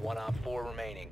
One op four remaining.